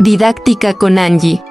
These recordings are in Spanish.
Didáctica con Angie.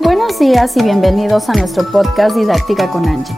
Buenos días y bienvenidos a nuestro podcast Didáctica con Angie.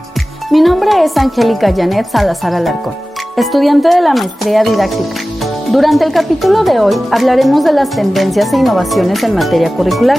Mi nombre es Angélica Janet Salazar Alarcón, estudiante de la maestría didáctica. Durante el capítulo de hoy hablaremos de las tendencias e innovaciones en materia curricular.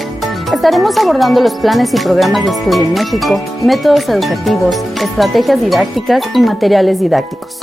Estaremos abordando los planes y programas de estudio en México, métodos educativos, estrategias didácticas y materiales didácticos.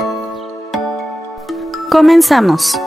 Comenzamos.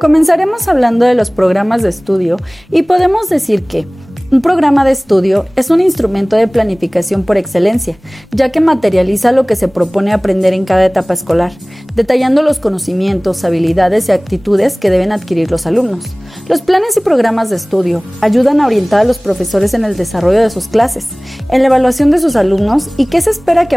Comenzaremos hablando de los programas de estudio y podemos decir que un programa de estudio es un instrumento de planificación por excelencia, ya que materializa lo que se propone aprender en cada etapa escolar, detallando los conocimientos, habilidades y actitudes que deben adquirir los alumnos. Los planes y programas de estudio ayudan a orientar a los profesores en el desarrollo de sus clases, en la evaluación de sus alumnos y qué se espera que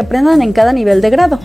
aprendan en cada nivel de grado.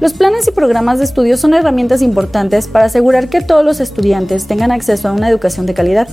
Los planes y programas de estudio son herramientas importantes para asegurar que todos los estudiantes tengan acceso a una educación de calidad.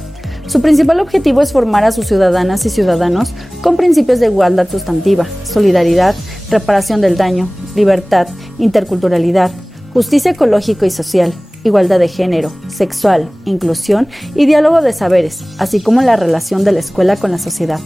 Su principal objetivo es formar a sus ciudadanas y ciudadanos con principios de igualdad sustantiva, solidaridad, reparación del daño, libertad, interculturalidad, justicia ecológica y social, igualdad de género, sexual, inclusión y diálogo de saberes, así como la relación de la escuela con la sociedad.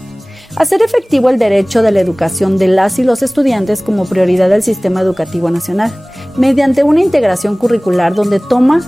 Hacer efectivo el derecho de la educación de las y los estudiantes como prioridad del sistema educativo nacional, mediante una integración curricular donde toma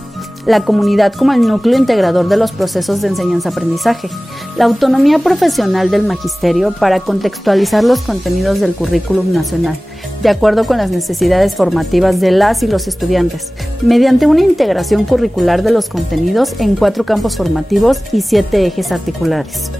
la comunidad como el núcleo integrador de los procesos de enseñanza-aprendizaje, la autonomía profesional del magisterio para contextualizar los contenidos del currículum nacional, de acuerdo con las necesidades formativas de las y los estudiantes, mediante una integración curricular de los contenidos en cuatro campos formativos y siete ejes articulares.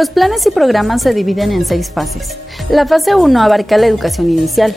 Los planes y programas se dividen en seis fases. La fase 1 abarca la educación inicial.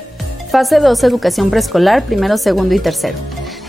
Fase 2, educación preescolar, primero, segundo y tercero.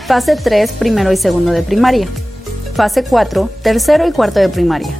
Fase 3, primero y segundo de primaria. Fase 4, tercero y cuarto de primaria.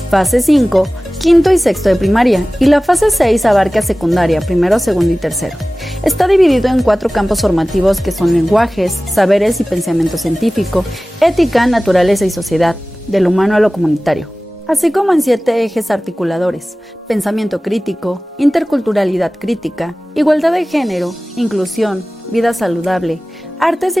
Fase 5, quinto y sexto de primaria. Y la fase 6 abarca secundaria, primero, segundo y tercero. Está dividido en cuatro campos formativos que son lenguajes, saberes y pensamiento científico, ética, naturaleza y sociedad, del humano a lo comunitario así como en siete ejes articuladores, pensamiento crítico, interculturalidad crítica, igualdad de género, inclusión, vida saludable, artes y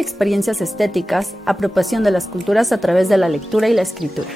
experiencias estéticas, apropiación de las culturas a través de la lectura y la escritura.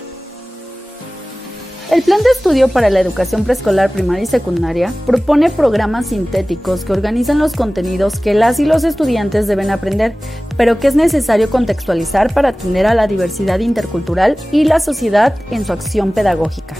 El Plan de Estudio para la Educación Preescolar Primaria y Secundaria propone programas sintéticos que organizan los contenidos que las y los estudiantes deben aprender, pero que es necesario contextualizar para atender a la diversidad intercultural y la sociedad en su acción pedagógica.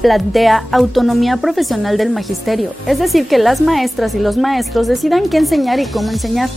Plantea autonomía profesional del magisterio, es decir, que las maestras y los maestros decidan qué enseñar y cómo enseñar,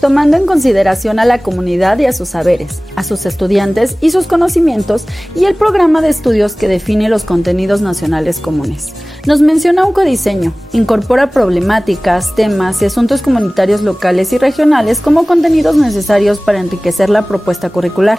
tomando en consideración a la comunidad y a sus saberes, a sus estudiantes y sus conocimientos y el programa de estudios que define los contenidos nacionales comunes. Nos menciona un codiseño, incorpora problemáticas, temas y asuntos comunitarios locales y regionales como contenidos necesarios para enriquecer la propuesta curricular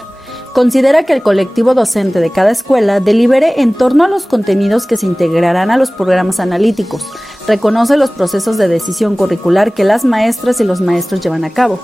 considera que el colectivo docente de cada escuela delibere en torno a los contenidos que se integrarán a los programas analíticos, reconoce los procesos de decisión curricular que las maestras y los maestros llevan a cabo.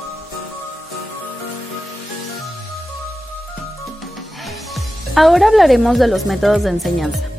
Ahora hablaremos de los métodos de enseñanza.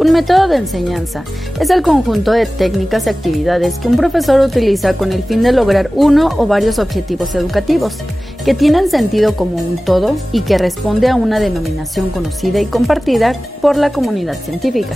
Un método de enseñanza es el conjunto de técnicas y actividades que un profesor utiliza con el fin de lograr uno o varios objetivos educativos, que tienen sentido como un todo y que responde a una denominación conocida y compartida por la comunidad científica.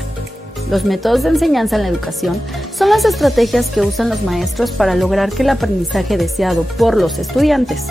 Los métodos de enseñanza en la educación son las estrategias que usan los maestros para lograr que el aprendizaje deseado por los estudiantes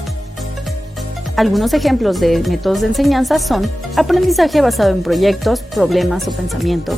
algunos ejemplos de métodos de enseñanza son aprendizaje basado en proyectos, problemas o pensamiento,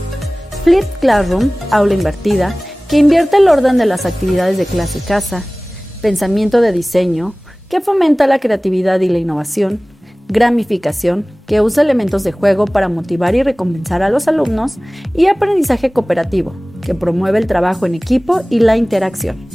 Flip Classroom, aula invertida, que invierte el orden de las actividades de clase y casa, pensamiento de diseño, que fomenta la creatividad y la innovación, gramificación, que usa elementos de juego para motivar y recompensar a los alumnos, y aprendizaje cooperativo, que promueve el trabajo en equipo y la interacción.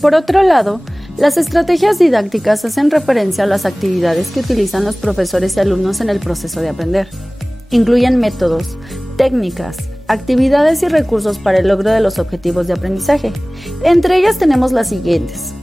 Por otro lado, las estrategias didácticas hacen referencia a las actividades que utilizan los profesores y alumnos en el proceso de aprender. Incluyen métodos, técnicas, actividades y recursos para el logro de los objetivos de aprendizaje. Entre ellas tenemos las siguientes.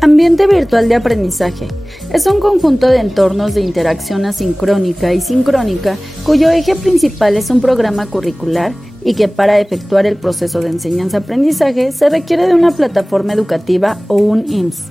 Ambiente virtual de aprendizaje. Es un conjunto de entornos de interacción asincrónica y sincrónica cuyo eje principal es un programa curricular y que para efectuar el proceso de enseñanza-aprendizaje se requiere de una plataforma educativa o un IMSS,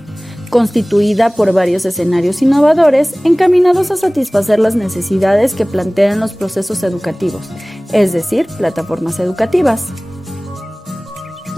constituida por varios escenarios innovadores encaminados a satisfacer las necesidades que plantean los procesos educativos, es decir, plataformas educativas.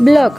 Blog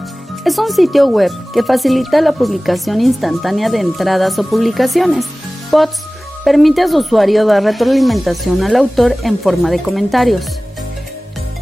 es un sitio web que facilita la publicación instantánea de entradas o publicaciones. POTS permite a su usuario dar retroalimentación al autor en forma de comentarios.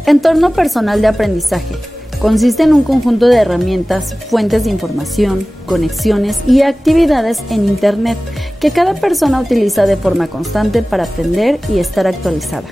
Entorno personal de aprendizaje. Consiste en un conjunto de herramientas, fuentes de información, conexiones y actividades en Internet que cada persona utiliza de forma constante para aprender y estar actualizada.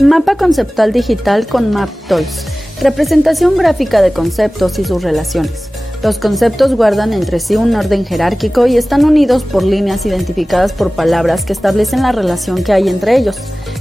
Mapa conceptual digital con MapToys. Representación gráfica de conceptos y sus relaciones. Los conceptos guardan entre sí un orden jerárquico y están unidos por líneas identificadas por palabras que establecen la relación que hay entre ellos.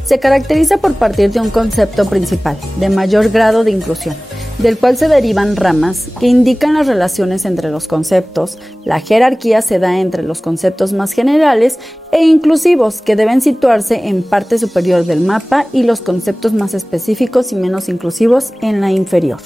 Se caracteriza por partir de un concepto principal, de mayor grado de inclusión, del cual se derivan ramas que indican las relaciones entre los conceptos. La jerarquía se da entre los conceptos más generales e inclusivos, que deben situarse en parte superior del mapa, y los conceptos más específicos y menos inclusivos en la inferior.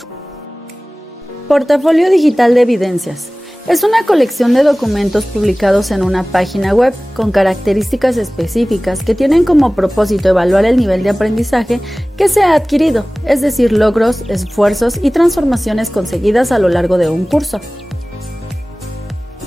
Portafolio digital de evidencias. Es una colección de documentos publicados en una página web con características específicas que tienen como propósito evaluar el nivel de aprendizaje que se ha adquirido, es decir, logros, esfuerzos y transformaciones conseguidas a lo largo de un curso.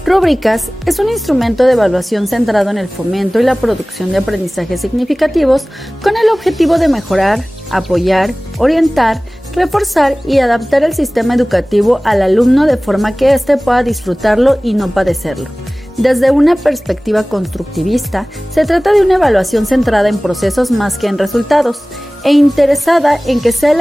Rúbricas es un instrumento de evaluación centrado en el fomento y la producción de aprendizajes significativos con el objetivo de mejorar, apoyar, orientar, reforzar y adaptar el sistema educativo al alumno de forma que éste pueda disfrutarlo y no padecerlo. Desde una perspectiva constructivista, se trata de una evaluación centrada en procesos más que en resultados, e interesada en que sea el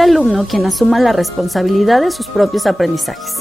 alumno quien asuma la responsabilidad de sus propios aprendizajes.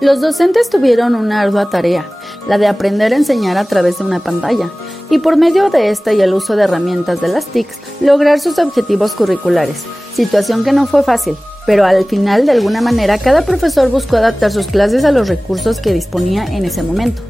Los docentes tuvieron una ardua tarea, la de aprender a enseñar a través de una pantalla, y por medio de esta y el uso de herramientas de las TICs, lograr sus objetivos curriculares, situación que no fue fácil, pero al final de alguna manera cada profesor buscó adaptar sus clases a los recursos que disponía en ese momento.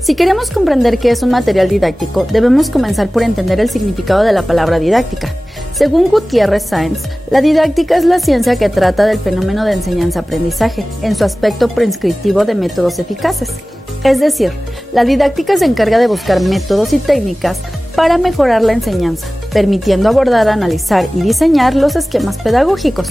Si queremos comprender qué es un material didáctico, debemos comenzar por entender el significado de la palabra didáctica. Según Gutiérrez Sáenz, la didáctica es la ciencia que trata del fenómeno de enseñanza-aprendizaje en su aspecto prescriptivo de métodos eficaces. Es decir, la didáctica se encarga de buscar métodos y técnicas para mejorar la enseñanza, permitiendo abordar, analizar y diseñar los esquemas pedagógicos.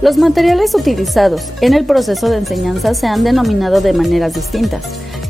Los materiales utilizados en el proceso de enseñanza se han denominado de maneras distintas,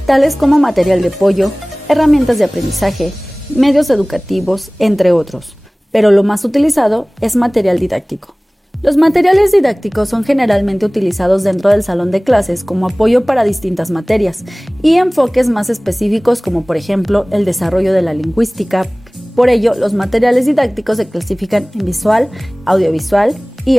tales como material de apoyo, herramientas de aprendizaje, medios educativos, entre otros, pero lo más utilizado es material didáctico. Los materiales didácticos son generalmente utilizados dentro del salón de clases como apoyo para distintas materias y enfoques más específicos como por ejemplo el desarrollo de la lingüística. Por ello, los materiales didácticos se clasifican en visual, audiovisual y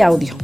audio.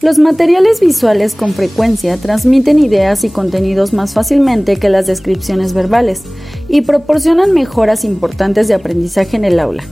Los materiales visuales con frecuencia transmiten ideas y contenidos más fácilmente que las descripciones verbales y proporcionan mejoras importantes de aprendizaje en el aula.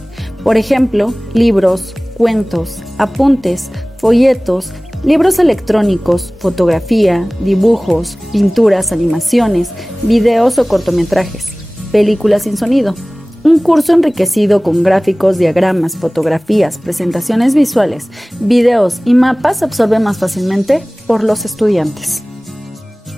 Por ejemplo, libros, cuentos, apuntes, folletos, libros electrónicos, fotografía, dibujos, pinturas, animaciones, videos o cortometrajes, películas sin sonido. Un curso enriquecido con gráficos, diagramas, fotografías, presentaciones visuales, videos y mapas absorbe más fácilmente por los estudiantes.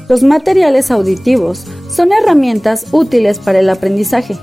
Los materiales auditivos son herramientas útiles para el aprendizaje.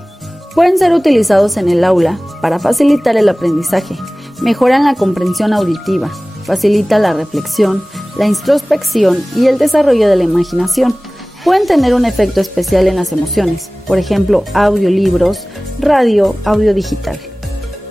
Pueden ser utilizados en el aula para facilitar el aprendizaje, mejoran la comprensión auditiva, facilita la reflexión, la introspección y el desarrollo de la imaginación. Pueden tener un efecto especial en las emociones, por ejemplo, audiolibros, radio, audio digital.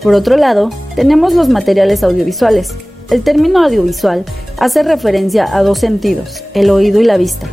Por otro lado, tenemos los materiales audiovisuales. El término audiovisual hace referencia a dos sentidos, el oído y la vista.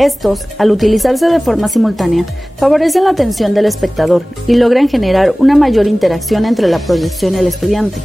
Estos, al utilizarse de forma simultánea, favorecen la atención del espectador y logran generar una mayor interacción entre la proyección y el estudiante.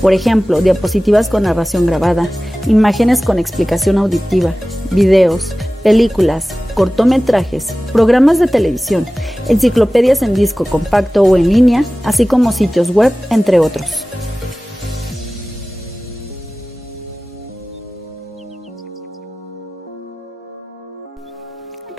Por ejemplo, diapositivas con narración grabada, imágenes con explicación auditiva, videos, películas, cortometrajes, programas de televisión, enciclopedias en disco compacto o en línea, así como sitios web, entre otros.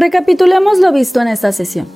Recapitulemos lo visto en esta sesión.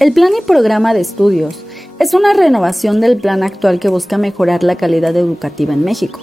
El plan y programa de estudios es una renovación del plan actual que busca mejorar la calidad educativa en México.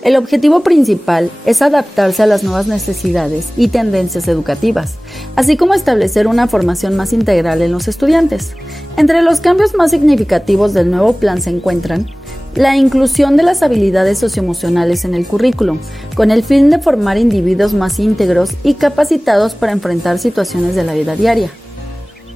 El objetivo principal es adaptarse a las nuevas necesidades y tendencias educativas, así como establecer una formación más integral en los estudiantes. Entre los cambios más significativos del nuevo plan se encuentran la inclusión de las habilidades socioemocionales en el currículum, con el fin de formar individuos más íntegros y capacitados para enfrentar situaciones de la vida diaria.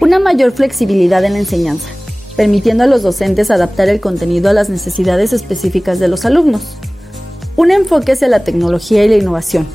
Una mayor flexibilidad en la enseñanza, permitiendo a los docentes adaptar el contenido a las necesidades específicas de los alumnos. Un enfoque hacia la tecnología y la innovación,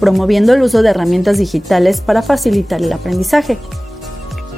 promoviendo el uso de herramientas digitales para facilitar el aprendizaje.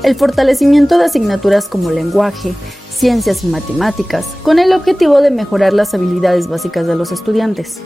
El fortalecimiento de asignaturas como lenguaje, ciencias y matemáticas, con el objetivo de mejorar las habilidades básicas de los estudiantes.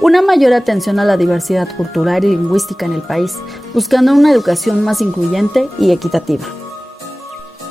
Una mayor atención a la diversidad cultural y lingüística en el país, buscando una educación más incluyente y equitativa.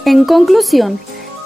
En conclusión,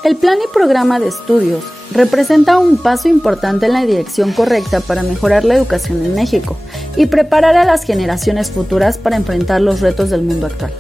el plan y programa de estudios representa un paso importante en la dirección correcta para mejorar la educación en México y preparar a las generaciones futuras para enfrentar los retos del mundo actual.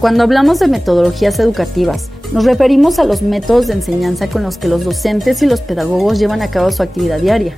Cuando hablamos de metodologías educativas, nos referimos a los métodos de enseñanza con los que los docentes y los pedagogos llevan a cabo su actividad diaria.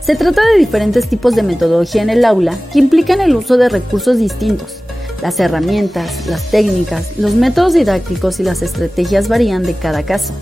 Se trata de diferentes tipos de metodología en el aula que implican el uso de recursos distintos. Las herramientas, las técnicas, los métodos didácticos y las estrategias varían de cada caso,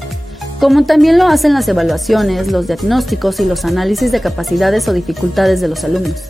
como también lo hacen las evaluaciones, los diagnósticos y los análisis de capacidades o dificultades de los alumnos.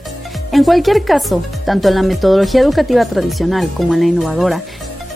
En cualquier caso, tanto en la metodología educativa tradicional como en la innovadora,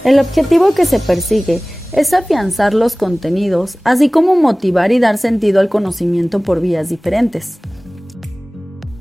el objetivo que se persigue es afianzar los contenidos, así como motivar y dar sentido al conocimiento por vías diferentes.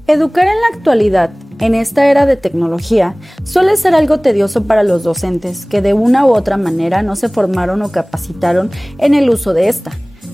Educar en la actualidad, en esta era de tecnología, suele ser algo tedioso para los docentes que de una u otra manera no se formaron o capacitaron en el uso de esta,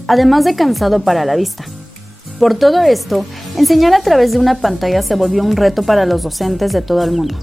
además de cansado para la vista. Por todo esto, enseñar a través de una pantalla se volvió un reto para los docentes de todo el mundo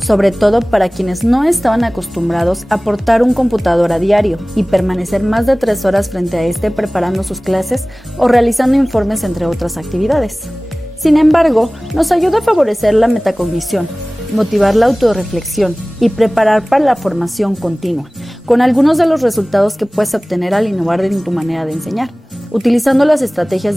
sobre todo para quienes no estaban acostumbrados a portar un computador a diario y permanecer más de tres horas frente a este preparando sus clases o realizando informes entre otras actividades. Sin embargo, nos ayuda a favorecer la metacognición, motivar la autorreflexión y preparar para la formación continua, con algunos de los resultados que puedes obtener al innovar en tu manera de enseñar, utilizando las estrategias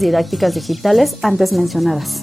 didácticas digitales antes mencionadas.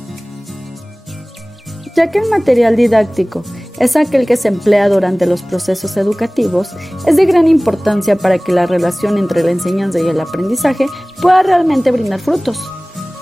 Ya que el material didáctico es aquel que se emplea durante los procesos educativos, es de gran importancia para que la relación entre la enseñanza y el aprendizaje pueda realmente brindar frutos.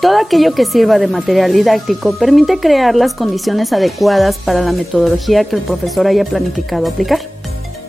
Todo aquello que sirva de material didáctico permite crear las condiciones adecuadas para la metodología que el profesor haya planificado aplicar.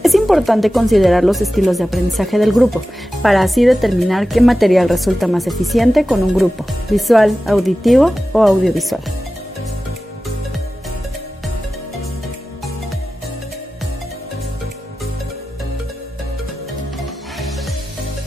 Es importante considerar los estilos de aprendizaje del grupo, para así determinar qué material resulta más eficiente con un grupo, visual, auditivo o audiovisual.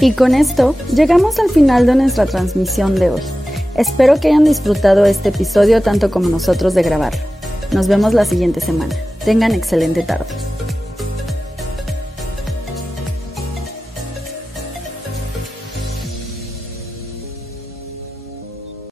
Y con esto llegamos al final de nuestra transmisión de hoy. Espero que hayan disfrutado este episodio tanto como nosotros de grabarlo. Nos vemos la siguiente semana. Tengan excelente tarde.